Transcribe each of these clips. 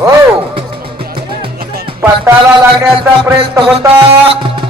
हो पट्टाला लागण्याचा प्रयत्न होता.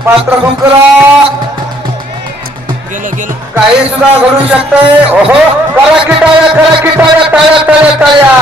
मात्र गेलं काही सुद्धा घडू शकते ओहो. करा की टाळ्या करा की टाळ्या टाळ्या टाळ्या टाळ्या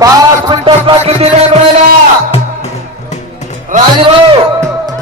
पाच मिनिटाचा किती टाइम राहिला राजभाऊ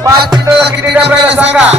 पाच मिनिटाचा किती टाइम राहिला सांगा?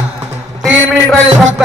तीन मिनिट राहिले फक्त.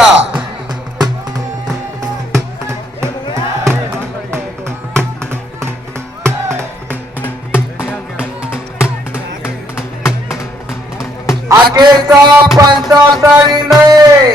अखेरचा पंचाचा निर्णय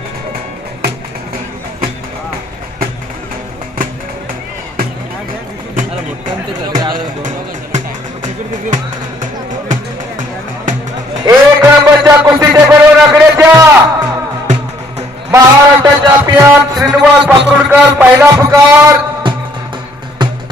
एक नंबरच्या कुस्तीचे बरोबर आकड्याच्या महाराष्ट्र चॅम्पियन श्रीनिवास पात्रोडकर पहिला पुकार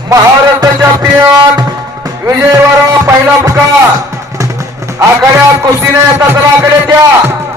महाराष्ट्र चॅम्पियन विजयवाडा पहिला पुकार आकड्या कुस्तीने येतात आकड्याच्या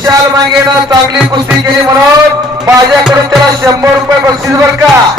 विशाल मांगेनं चांगली कुस्ती केली म्हणून माझ्याकडून त्याला शंभर रुपये बक्षीस बर का?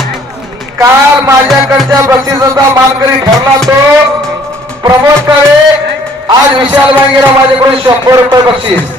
काल माझ्याकडच्या बक्षिसाचा मानकरी ठरला तो प्रमोद करे आज विशाल मांगेला माझ्याकडून शंभर रुपये बक्षीस.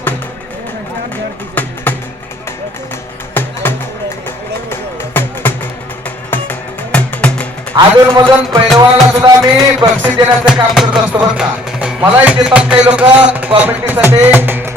अजून मधून पैलवानला सुद्धा मी बक्षीस देण्याचं काम करत असतो बरं का? मलाही देतात काही लोक. कॉमेंटीसाठी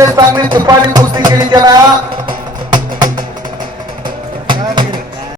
अतिशय चांगली तुपाडी कुस्ती केली त्याला.